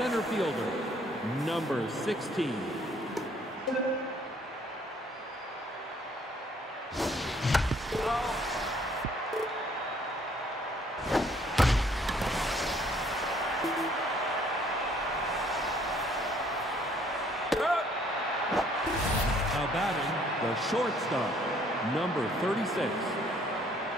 center fielder, number 16.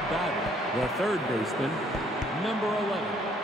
the third baseman, number 11.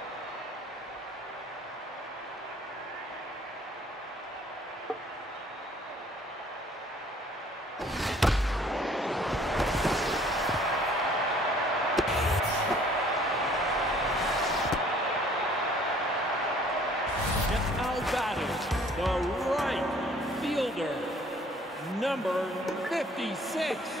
number 56.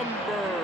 number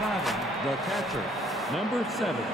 batting, the catcher, number seven.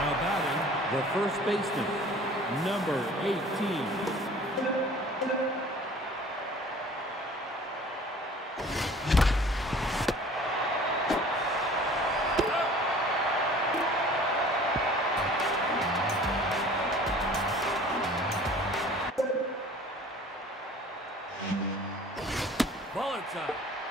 Now batting, the first baseman, number 18,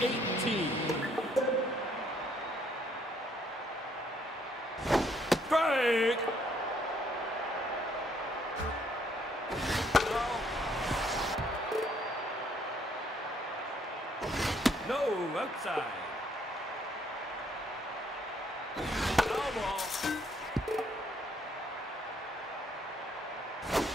18.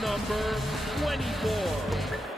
Number 24.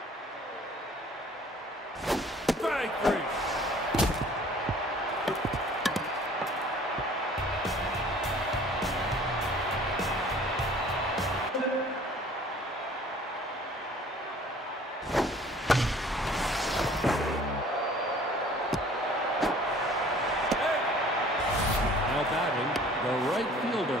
Now batting, the right fielder,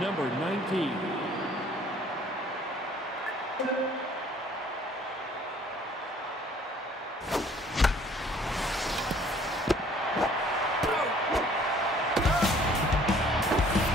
number 19.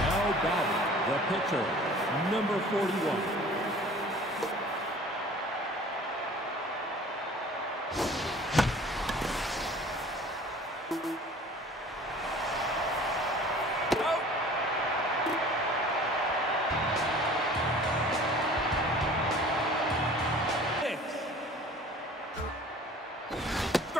Now batting, the pitcher, number 41.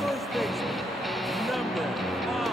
First baseman, number five.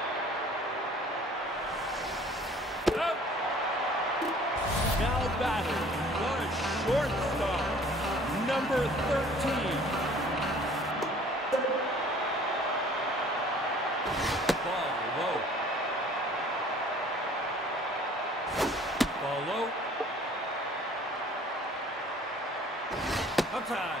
Outside.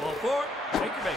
Ball four. Take your base.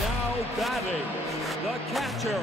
Now batting, the catcher,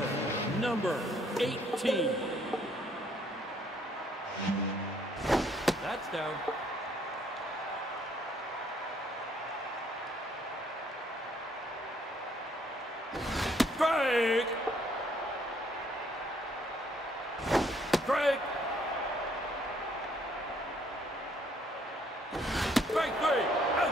number 18. That's down.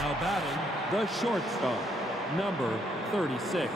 Now batting, the shortstop, number 36.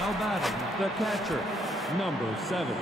Now batting, the catcher, number seven.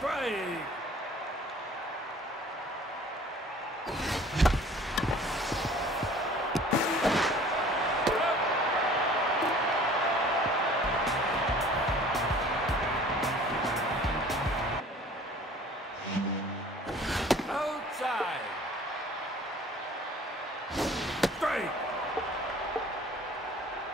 Strike!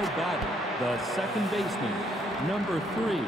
The second baseman, number three,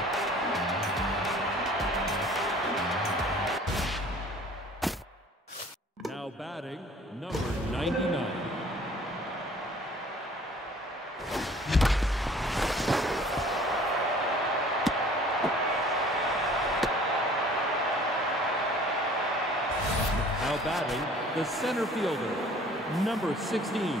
center fielder, number 16,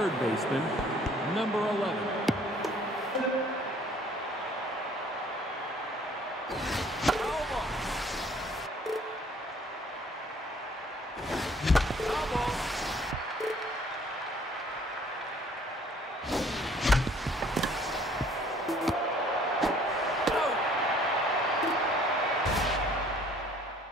third baseman, number 11.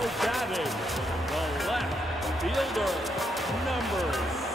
Savage, the left fielder, number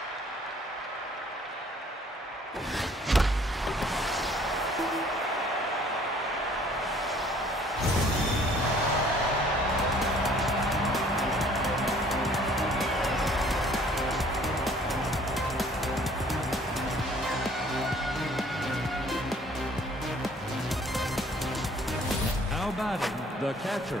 catcher,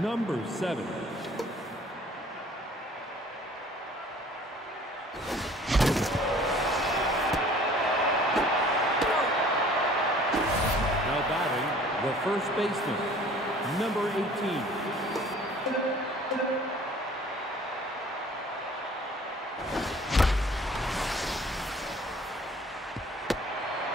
number seven. Now batting, the first baseman, number 18,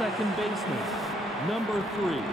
second baseman, number three,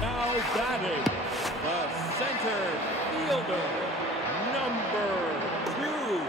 Now batting, the center fielder, number two.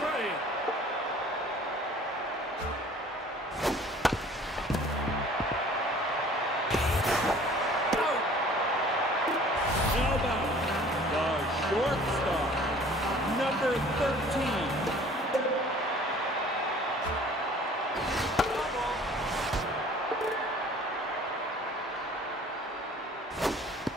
Bryant.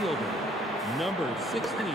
fielder, number 16.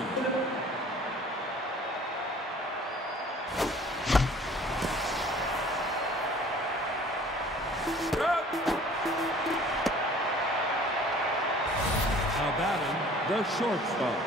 How About him, the shortstop,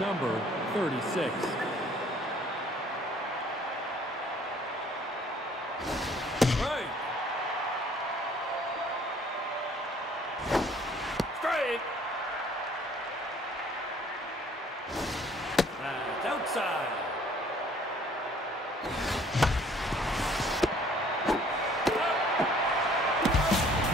number 36.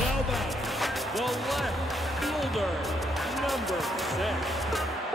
Talbot, the left fielder, number six.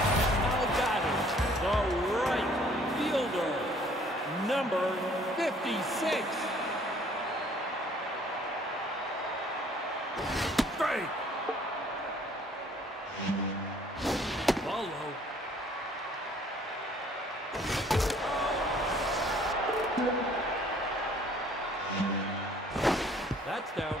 That's down.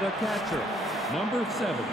The catcher, number seven,